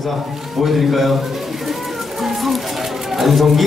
동사 뭐 해드릴까요? 안성기. 안성기?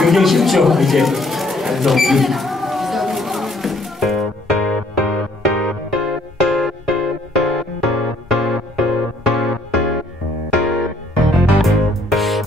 굉장히 쉽죠, 이제. 안성기.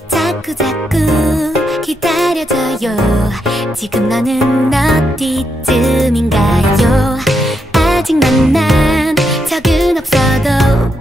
자꾸 자꾸 기다려줘요 지금 너는 어디쯤인가요 아직 만난 적은 없어도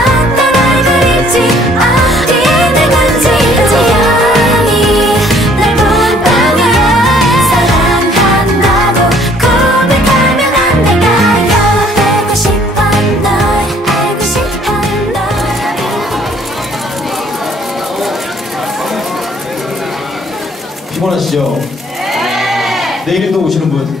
피곤하시죠? 네. 내일도 오시는 분.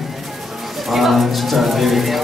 아 진짜 내일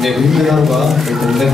내일 힘든 하루가 될 텐데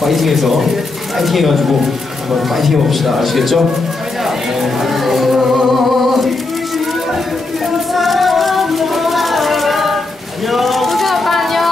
파이팅해서 파이팅 해가지고 한번 파이팅 해봅시다. 아시겠죠? 네, 안녕. 안녕. 안녕.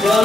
안녕.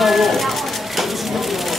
안녕.